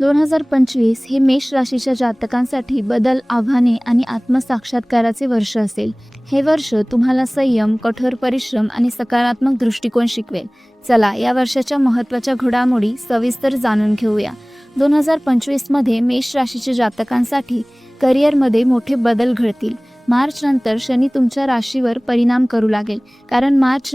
दोन हजार पंचवीस हे मेष राशीच्या जातकांसाठी बदल आव्हाने आणि आत्मसाक्षात्काराचे वर्ष असेल. हे वर्ष तुम्हाला संयम कठोर परिश्रम आणि सकारात्मक दृष्टिकोन शिकवेल. चला या वर्षाच्या महत्त्वाच्या घडामोडी सविस्तर जाणून घेऊया. दोन हजार पंचवीसमध्ये मेष राशीच्या जातकांसाठी करिअरमध्ये मोठे बदल घडतील. मार्च नंतर शनी तुमच्या राशीवर परिणाम करू लागेल कारण मार्च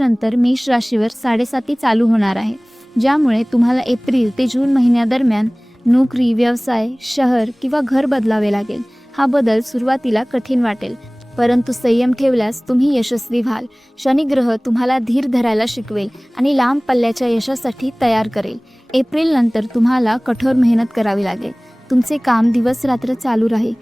नंतर मेष राशीवर साडेसाती चालू होणार आहे. ज्यामुळे तुम्हाला एप्रिल ते जून महिन्यादरम्यान नोकरी व्यवसाय शहर किंवा घर बदलावे लागेल. हा बदल सुरुवातीला कठीण वाटेल परंतु संयम ठेवल्यास तुम्ही यशस्वी व्हाल. शनिग्रह तुम्हाला धीर धरायला शिकवेल आणि लांब पल्ल्याच्या यशासाठी तयार करेल. एप्रिल नंतर तुम्हाला कठोर मेहनत करावी लागेल. तुमचे काम दिवस रात्र चालू राहील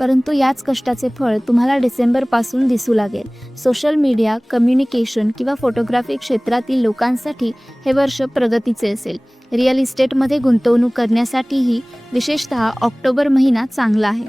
परंतु याच कष्टाचे फळ तुम्हाला डिसेंबरपासून दिसू लागेल. सोशल मीडिया कम्युनिकेशन किंवा फोटोग्राफी क्षेत्रातील लोकांसाठी हे वर्ष प्रगतीचे असेल. रिअल इस्टेटमध्ये गुंतवणूक करण्यासाठीही विशेषतः ऑक्टोबर महिना चांगला आहे.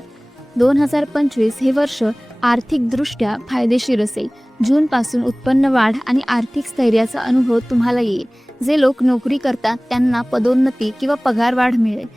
दोन हजार पंचवीस हे वर्ष आर्थिकदृष्ट्या फायदेशीर असेल. जूनपासून उत्पन्न वाढ आणि आर्थिक स्थैर्याचा अनुभव तुम्हाला येईल. जे लोक नोकरी करतात त्यांना पदोन्नती किंवा पगारवाढ मिळेल.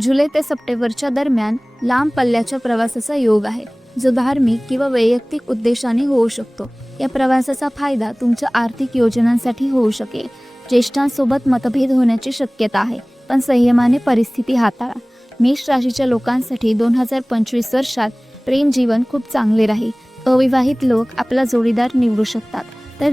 जुलै ते सप्टेंबरच्या दरम्यान लांब पल्ल्याच्या प्रवासाचा योग आहे जो धार्मिक किंवा वैयक्तिक उद्देशाने होऊ शकतो. या प्रवासाचा फायदा तुमच्या आर्थिक योजनांसाठी होऊ शकेल. ज्येष्ठांसोबत मतभेद होण्याची शक्यता आहे पण संयमाने परिस्थिती हाताळा. मेष राशीच्या लोकांसाठी दोन हजार पंचवीस वर्षात प्रेम जीवन खूप चांगले राहील. अविवाहित लोक आपला जोडीदार निवडू शकतात तर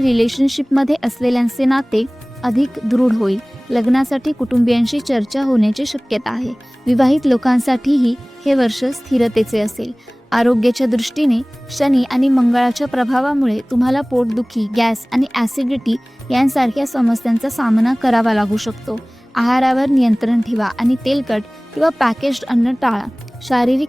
रिलेशनशिपमध्ये असलेल्यांचे नाते अधिक दृढ होईल. लग्नासाठी कुटुंबियांशी चर्चा होण्याची शक्यता आहे. विवाहित लोकांसाठीही हे वर्ष स्थिरतेचे असेल. आरोग्याच्या दृष्टीने शनी आणि मंगळाच्या प्रभावामुळे तुम्हाला पोटदुखी गॅस आणि ॲसिडिटी यांसारख्या समस्यांचा सामना करावा लागू शकतो. आहारावर नियंत्रण ठेवा आणि तेलकट किंवा पॅकेज्ड अन्न टाळा. शारीरिक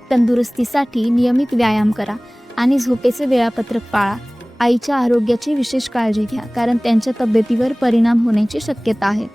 तंदुरुस्तीसाठी नियमित व्यायाम करा आणि झोपेचे वेळापत्रक पाळा. आईच्या आरोग्याची विशेष काळजी घ्या कारण त्यांच्या तब्येतीवर परिणाम होण्याची शक्यता आहे.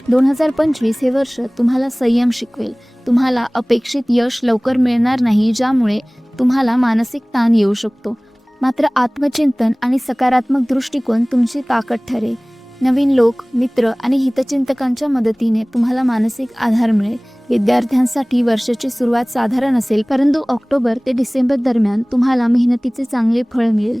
दोन हजार पंचवीस हे वर्ष तुम्हाला संयम शिकवेल. तुम्हाला अपेक्षित यश लवकर मिळणार नाही ज्यामुळे तुम्हाला मानसिक ताण येऊ शकतो. मात्र आत्मचिंतन आणि सकारात्मक दृष्टिकोन तुमची ताकद ठरेल. नवीन लोक मित्र आणि हितचिंतकांच्या मदतीने तुम्हाला मानसिक आधार मिळेल. विद्यार्थ्यांसाठी वर्षाची सुरुवात साधारण असेल परंतु ऑक्टोबर ते डिसेंबर दरम्यान तुम्हाला मेहनतीचे चांगले फळ मिळेल.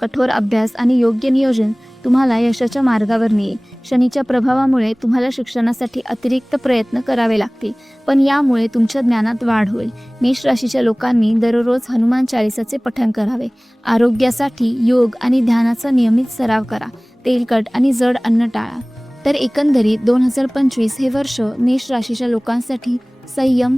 कठोर अभ्यास आणि योग्य नियोजन तुम्हाला यशाच्या मार्गावर नेईल शनीच्या प्रभावामुळे तुम्हाला शिक्षणासाठी अतिरिक्त प्रयत्न करावे लागतील. पण यामुळे तुमच्या ज्ञानात वाढ होईल. मेष राशीच्या लोकांनी दररोज हनुमान चालिसाचे पठण करावे. आरोग्यासाठी योग आणि ध्यानाचा नियमित सराव करा. तेलकट आणि जड अन्न टाळा. तर एकंदरीत दोन हजार पंचवीस हे वर्ष मेष राशीच्या लोकांसाठी संयम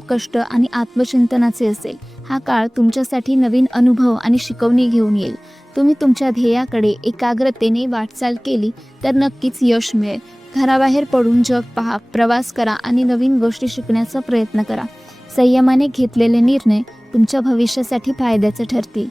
कष्ट आणि आत्मचिंतनाचे असेल. हा काळ तुमच्यासाठी नवीन अनुभव आणि शिकवणी घेऊन येईल. तुम्ही तुमच्या ध्येयाकडे एकाग्रतेने वाटचाल केली तर नक्कीच यश मिळेल. घराबाहेर पडून जग पहा प्रवास करा आणि नवीन गोष्टी शिकण्याचा प्रयत्न करा. संयमाने घेतलेले निर्णय तुमच्या भविष्यासाठी फायद्याचे ठरतील.